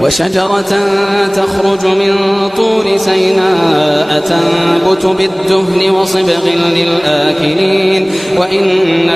وشجرة تخرج من طور سيناء تنبت بالدهن وصبغ للآكلين. وإن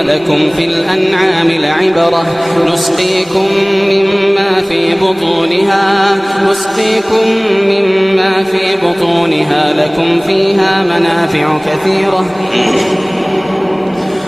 لكم في الأنعام لعبرة. نسقيكم مما في بطونها. نسقيكم مما في بطونها. لكم فيها منافع كثيرة.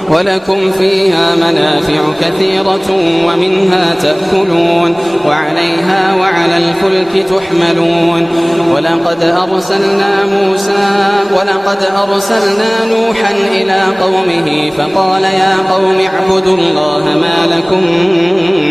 ولكم فيها منافع كثيرة ومنها تأكلون. وعليها الفلك تحملون. ولقد أرسلنا موسى ولقد أرسلنا نوحا إلى قومه فقال يا قوم اعبدوا الله ما لكم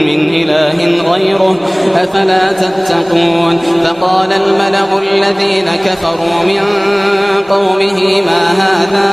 من إله غيره أفلا تتقون. فقال الملأ الذين كفروا من قومه ما هذا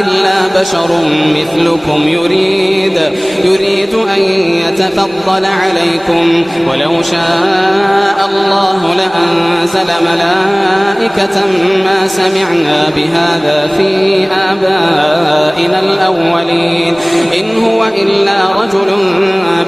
إلا بشر مثلكم يريد يريد أن يتفضل عليكم. ولو شاء الله لأنزل ملائكة ما سمعنا بهذا في آبائنا الأولين. إن هو إلا رجل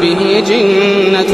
به جنة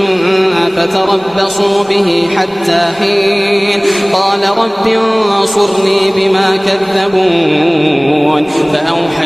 فتربصوا به حتى حين. قال رب انصرني بما كذبون.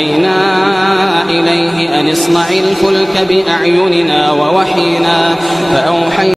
فأوحينا إليه أن اصنع الفلك بأعيننا ووحينا فأوحينا